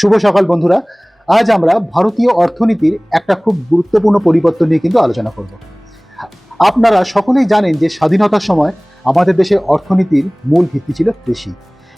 শুভ সকাল বন্ধুরা। আজ আমরা ভারতীয় অর্থনীতির একটা খুব গুরুত্বপূর্ণ পরিবর্তন নিয়ে কিন্তু আলোচনা করব। আপনারা সকলেই জানেন যে স্বাধীনতার সময় আমাদের দেশের অর্থনীতির মূল ভিত্তি ছিল কৃষি।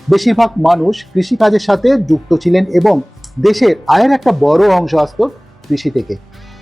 বেশিরভাগ মানুষ কৃষিকাজের সাথে যুক্ত ছিলেন এবং দেশের আয়ের একটা বড় অংশ আসতো কৃষি থেকে।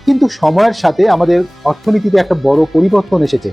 কিন্তু সময়ের সাথে আমাদের অর্থনীতিতে একটা বড় পরিবর্তন এসেছে।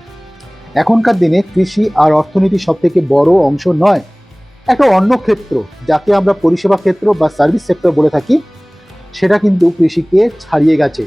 এখনকার দিনে কৃষি আর অর্থনীতি সব থেকে বড় অংশ নয় একটা অন্য ক্ষেত্র, যাকে আমরা পরিষেবা ক্ষেত্র বা সার্ভিস সেক্টর বলে থাকি, সেটা কিন্তু কৃষিকে ছাড়িয়ে গেছে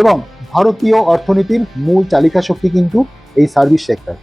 এবং ভারতীয় অর্থনীতির মূল চালিকা শক্তি কিন্তু এই সার্ভিস সেক্টর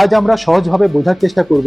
আজ আমরা সহজভাবে বোঝার চেষ্টা করব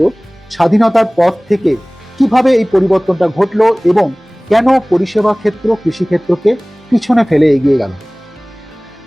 স্বাধীনতার পর থেকে কীভাবে এই পরিবর্তনটা ঘটলো এবং কেন পরিষেবা ক্ষেত্র কৃষিক্ষেত্রকে পিছনে ফেলে এগিয়ে গেল।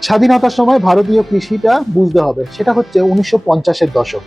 স্বাধীনতার সময় ভারতীয় কৃষিটা বুঝতে হবে, সেটা হচ্ছে উনিশশো পঞ্চাশের দশক।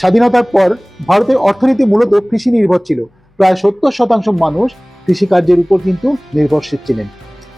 স্বাধীনতার পর ভারতের অর্থনীতি মূলত কৃষি নির্ভর ছিল। প্রায় সত্তর শতাংশ মানুষ কৃষিকার্যের উপর কিন্তু নির্ভরশীল ছিলেন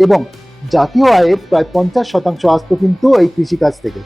এবং জাতীয় আয়ের প্রায় পঞ্চাশ শতাংশ আসতো কিন্তু এই কৃষিকাজ থেকে।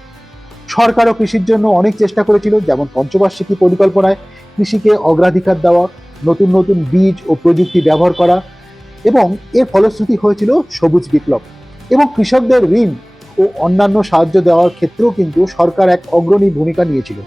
সরকারও কৃষির জন্য অনেক চেষ্টা করেছিল, যেমন পঞ্চবার্ষিকী পরিকল্পনায় কৃষিকে অগ্রাধিকার দেওয়া, নতুন নতুন বীজ ও প্রযুক্তি ব্যবহার করা এবং এর ফলশ্রুতি হয়েছিল সবুজ বিপ্লব এবং কৃষকদের ঋণ ও অন্যান্য সাহায্য দেওয়ার ক্ষেত্রেও কিন্তু সরকার এক অগ্রণী ভূমিকা নিয়েছিল।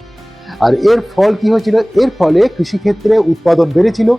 আর এর ফল কি হয়েছিল? এর ফলে কৃষিক্ষেত্রে উৎপাদন বেড়েছিল,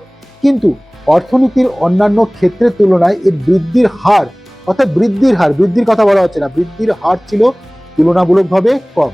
কিন্তু অর্থনীতির অন্যান্য ক্ষেত্রের তুলনায় এর বৃদ্ধির হার, অর্থাৎ বৃদ্ধির হার, বৃদ্ধির কথা বলা হচ্ছে না, বৃদ্ধির হার ছিল তুলনামূলকভাবে কম।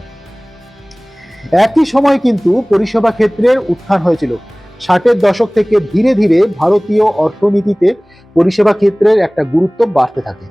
একই সময় কিন্তু পরিষেবা ক্ষেত্রের উত্থান হয়েছিল। ষাটের দশক থেকে ধীরে ধীরে ভারতীয় অর্থনীতিতে পরিষেবা ক্ষেত্রের একটা গুরুত্ব বাড়তে থাকে।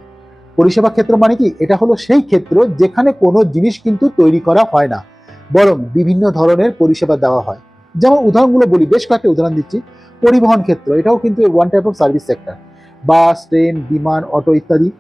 পরিষেবা ক্ষেত্র মানে কি? এটা হলো সেই ক্ষেত্র যেখানে কোনো জিনিস কিন্তু তৈরি করা হয় না। বরং বিভিন্ন ধরনের পরিষেবা দেওয়া হয়। যেমন উদাহরণগুলো বলি, বেশ কয়েকটা উদাহরণ দিচ্ছি। পরিবহন ক্ষেত্র, এটাও কিন্তু one type of service sector bus, train, বিমান, অটো ইত্যাদি।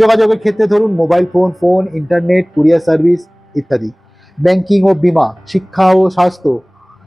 যোগাযোগের ক্ষেত্রে ধরুন mobile phone phone internet courier service ইত্যাদি। ব্যাংকিং ও বিমা, শিক্ষা ও স্বাস্থ্য,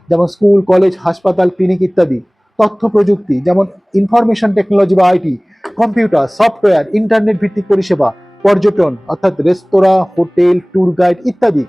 যেমন স্কুল কলেজ হাসপাতাল ক্লিনিক ইত্যাদি। তথ্য প্রযুক্তি, যেমন ইনফরমেশন টেকনোলজি বা আইটি কম্পিউটার সফটওয়্যার ইন্টারনেট ভিত্তিক পরিষেবা, পর্যটন, অর্থাৎ রেস্তোরাঁ হোটেল ট্যুর গাইড ইত্যাদি।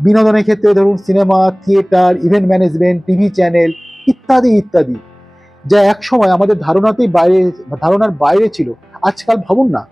বিনোদনের ক্ষেত্রে ধরুন cinema, theatre event management TV channel ইত্যাদি ইত্যাদি। যা এক সময় আমাদের ধারণাতেই বাইরে, ধারণার বাইরে ছিল। আজকাল ভাবুন না।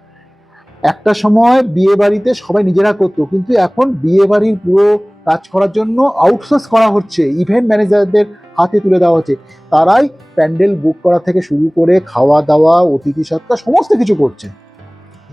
একটা সময় বিয়ে বাড়িতে সবাই নিজেরা করতো, কিন্তু এখন বিয়ে বাড়ির পুরো কাজ করার জন্য আউটসোর্স করা হচ্ছে। ইভেন্ট ম্যানেজারদের হাতে তুলে দেওয়া হচ্ছে। তারাই প্যান্ডেল বুক করা থেকে শুরু করে খাওয়া দাওয়া, অতিথি সত্তা সমস্ত কিছু করছে।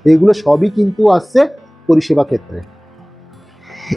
এগুলো সবই কিন্তু আসছে পরিষেবা ক্ষেত্রে।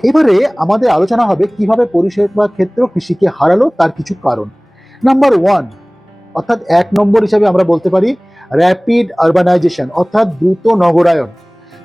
এবারে আমাদের আলোচনা হবে কীভাবে পরিষেবা ক্ষেত্র কৃষিকে হারালো তার কিছু কারণ। নাম্বার ওয়ান অর্থাৎ এক নম্বর হিসাবে আমরা বলতে পারি র্যাপিড আরবানাইজেশন অর্থাৎ দ্রুত নগরায়ন।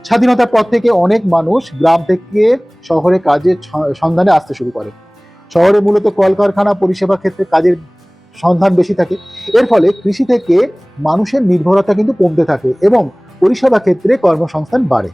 স্বাধীনতার পর থেকে অনেক মানুষ গ্রাম থেকে শহরে কাজের সন্ধানে আসতে শুরু করে। শহরে মূলত কলকারখানা পরিষেবা ক্ষেত্রে কাজের সন্ধান বেশি থাকে। এর ফলে কৃষি থেকে মানুষের নির্ভরতা কিন্তু কমতে থাকে এবং পরিষেবা ক্ষেত্রে কর্মসংস্থান বাড়ে।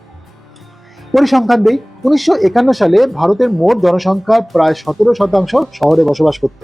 পরিসংখ্যান দেই, উনিশশো একান্ন সালে ভারতের মোট জনসংখ্যার প্রায় সতেরো শতাংশ শহরে বসবাস করত।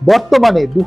বর্তমানে দু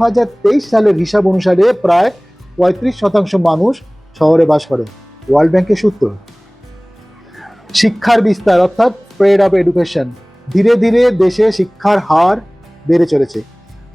সালের হিসাব অনুসারে প্রায় পঁয়ত্রিশ শতাংশ মানুষ শহরে বাস করে, ওয়ার্ল্ড ব্যাংকের সূত্র। শিক্ষার বিস্তার, অর্থাৎ স্প্রেড অফ এডুকেশন ধীরে ধীরে দেশে শিক্ষার হার বেড়ে চলেছে।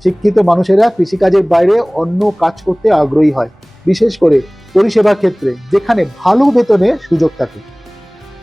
শিক্ষিত মানুষেরা কৃষিকাজের বাইরে অন্য কাজ করতে আগ্রহী হয়, বিশেষ করে পরিষেবা ক্ষেত্রে, যেখানে ভালো বেতনে সুযোগ থাকে।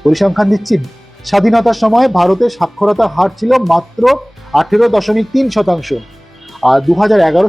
পরিসংখ্যান দিচ্ছি। স্বাধীনতার সময় ভারতের সাক্ষরতার হার ছিল মাত্র আঠেরো দশমিক তিন শতাংশ। আর দু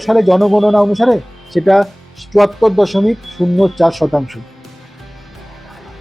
সালে জনগণনা অনুসারে সেটা চুয়াত্তর দশমিক শূন্য চার শতাংশ।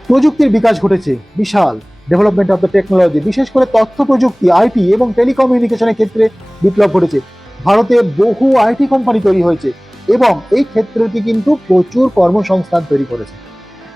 প্রযুক্তির বিকাশ ঘটেছে। বিশাল ডেভেলপমেন্ট অফ দ্য টেকনোলজি বিশেষ করে তথ্য প্রযুক্তি আইটি এবং টেলিকমিউনিকেশনের ক্ষেত্রে বিপ্লব ঘটেছে। ভারতে বহু আইটি কোম্পানি তৈরি হয়েছে এবং এই ক্ষেত্রটি কিন্তু প্রচুর কর্মসংস্থান তৈরি করেছে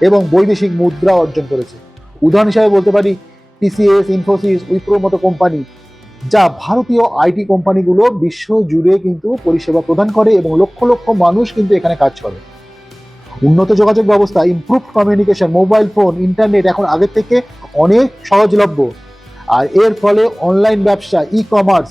এবং বৈদেশিক মুদ্রা অর্জন করেছে। উদাহরণ হিসাবে বলতে পারি টিসিএস ইনফোসিস উইপ্রোর মতো কোম্পানি যা ভারতীয় আইটি কোম্পানিগুলো বিশ্ব জুড়ে কিন্তু পরিষেবা প্রদান করে এবং লক্ষ লক্ষ মানুষ কিন্তু এখানে কাজ করে। উন্নত যোগাযোগ ব্যবস্থা improve communication mobile phone internet এখন আগের থেকে অনেক সহজলভ্য। আর এর ফলে অনলাইন ব্যবসা ই কমার্স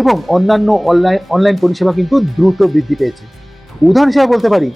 এবং অন্যান্য অনলাইন অনলাইন পরিষেবা কিন্তু দ্রুত বৃদ্ধি পেয়েছে। উদাহরণ হিসাবে বলতে পারি,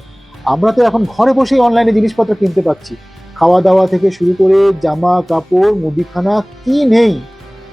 আমরা তো এখন ঘরে বসেই অনলাইনে জিনিসপত্র কিনতে পাচ্ছি। খাওয়া দাওয়া থেকে শুরু করে জামা কাপড় মুদিখানা, কি নেই?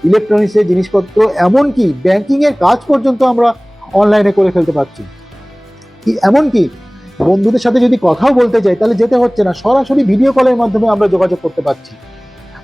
ইলেকট্রনিক্সের জিনিসপত্র, এমনকি ব্যাংকিং এর কাজ পর্যন্ত আমরা অনলাইনে করে ফেলতে পারছি। এমনকি বন্ধুদের সাথে যদি কথাও বলতে চাই তাহলে যেতে হচ্ছে না, সরাসরি ভিডিও কলের মাধ্যমে আমরা যোগাযোগ করতে পারছি।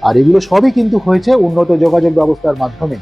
আর এগুলো সবই কিন্তু হয়েছে উন্নত যোগাযোগ ব্যবস্থার মাধ্যমে।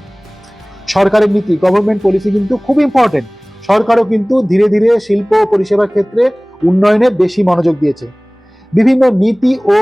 সরকারের নীতি গভর্নমেন্ট পলিসি কিন্তু খুব ইম্পর্টেন্ট সরকারও কিন্তু ধীরে ধীরে শিল্প ও পরিষেবার ক্ষেত্রে উন্নয়নে বেশি মনোযোগ দিয়েছে। বিভিন্ন নীতি ও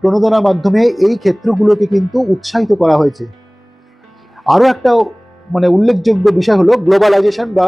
প্রণোদনার মাধ্যমে এই ক্ষেত্রগুলোকে কিন্তু উৎসাহিত করা হয়েছে। আরও একটা মানে উল্লেখযোগ্য বিষয় হলো গ্লোবালাইজেশন বা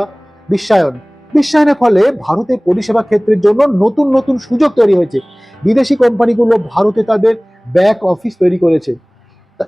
বিশ্বায়ন। বিশ্বায়নের ফলে ভারতে পরিষেবা ক্ষেত্রের জন্য নতুন নতুন সুযোগ তৈরি হয়েছে। বিদেশি কোম্পানিগুলো ভারতে তাদের ব্যাক অফিস তৈরি করেছে।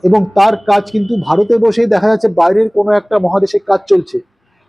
এবং তার কাজ কিন্তু ভারতে বসেই দেখা যাচ্ছে বাইরের কোনো একটা মহাদেশে কাজ চলছে।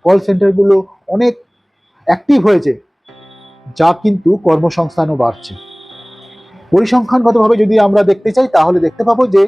কল সেন্টারগুলো অনেক অ্যাক্টিভ হয়েছে, যা কিন্তু কর্মসংস্থানও বাড়ছে। পরিসংখ্যানগতভাবে যদি আমরা দেখতে চাই, তাহলে দেখতে পাবো যে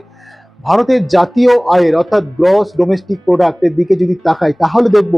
ভারতের জাতীয় আয়ের, অর্থাৎ গ্রস ডোমেস্টিক প্রোডাক্টের দিকে যদি তাকাই, তাহলে দেখব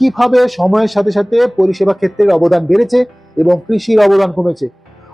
কীভাবে সময়ের সাথে সাথে পরিষেবা ক্ষেত্রের অবদান বেড়েছে এবং কৃষির অবদান কমেছে।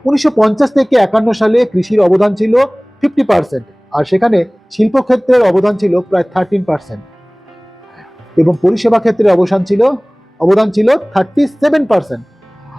উনিশশো পঞ্চাশ থেকে একান্ন সালে কৃষির অবদান ছিল ফিফটি পার্সেন্ট আর সেখানে শিল্পক্ষেত্রের অবদান ছিল প্রায় থার্টিন পার্সেন্ট এবং পরিষেবা ক্ষেত্রের অবসান ছিল, অবদান ছিল থার্টি সেভেন পার্সেন্ট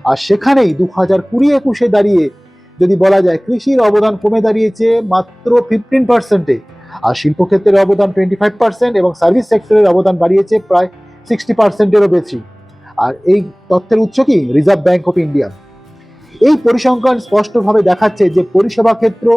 আর সেখানেই দু হাজার কুড়ি একুশে দাঁড়িয়ে যদি বলা যায় কৃষির অবদান কমে দাঁড়িয়েছে মাত্র ফিফটিন পার্সেন্টে আর শিল্পক্ষেত্রের অবদান টোয়েন্টি ফাইভ পার্সেন্ট এবং সার্ভিস সেক্টরের অবদান বাড়িয়েছে প্রায় সিক্সটি পার্সেন্টেরও বেশি। আর এই তথ্যের উৎস কি? রিজার্ভ ব্যাংক অফ ইন্ডিয়া এই পরিসংখ্যান স্পষ্টভাবে দেখাচ্ছে যে পরিষেবা ক্ষেত্র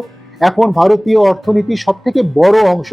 এখন ভারতীয় অর্থনীতির সব থেকে বড় অংশ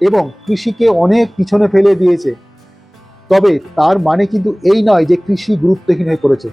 এবং কৃষিকে অনেক পিছনে ফেলে দিয়েছে। তবে তার মানে কিন্তু এই নয় যে কৃষি গুরুত্বহীন হয়ে পড়েছে।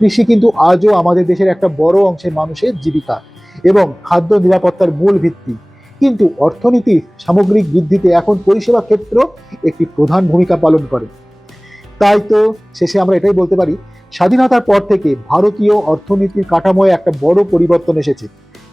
কৃষি কিন্তু আজও আমাদের দেশের একটা বড় অংশের মানুষের জীবিকা এবং খাদ্য নিরাপত্তার মূল ভিত্তি। কিন্তু অর্থনীতির সামগ্রিক বৃদ্ধিতে এখন পরিষেবা ক্ষেত্র একটি প্রধান ভূমিকা পালন করে। তাই তো শেষে আমরা এটাই বলতে পারি, স্বাধীনতার পর থেকে ভারতীয় অর্থনীতির কাঠামোয় একটা বড় পরিবর্তন এসেছে।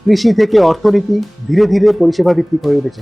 কৃষি থেকে অর্থনীতি ধীরে ধীরে পরিষেবা ভিত্তিক হয়ে উঠেছে।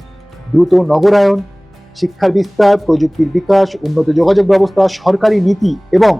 দ্রুত নগরায়ন, শিক্ষার বিস্তার, প্রযুক্তির বিকাশ, উন্নত যোগাযোগ ব্যবস্থা, সরকারি নীতি এবং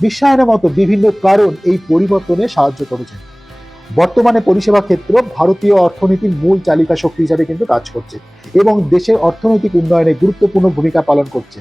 বিশ্বায়নের মতো বিভিন্ন কারণ এই পরিবর্তনে সাহায্য করেছে। বর্তমানে পরিষেবা ক্ষেত্র ভারতীয় অর্থনীতির মূল চালিকা শক্তি হিসাবে কিন্তু কাজ করছে এবং দেশের অর্থনৈতিক উন্নয়নে গুরুত্বপূর্ণ ভূমিকা পালন করছে।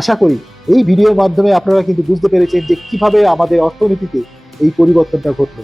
আশা করি এই ভিডিওর মাধ্যমে আপনারা কিন্তু বুঝতে পেরেছেন যে কীভাবে আমাদের অর্থনীতিতে এই পরিবর্তনটা ঘটলো।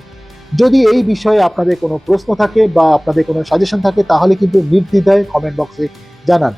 যদি এই বিষয়ে আপনাদের কোনো প্রশ্ন থাকে বা আপনাদের কোনো সাজেশন থাকে, তাহলে কিন্তু নির্দ্বিধায় কমেন্ট বক্সে জানান।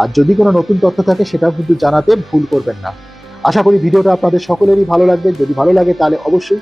আর যদি কোনো নতুন তথ্য থাকে, সেটাও কিন্তু জানাতে ভুল করবেন না। আশা করি ভিডিওটা আপনাদের সকলেরই ভালো লাগবে। যদি ভালো লাগে তাহলে অবশ্যই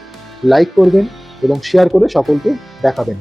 লাইক করবেন এবং শেয়ার করে সকলকে দেখাবেন।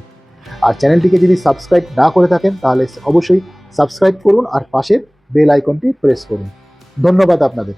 আর চ্যানেলটিকে যদি সাবস্ক্রাইব না করে থাকেন, তাহলে অবশ্যই সাবস্ক্রাইব করুন আর পাশের বেল আইকনটি প্রেস করুন। ধন্যবাদ আপনাদের।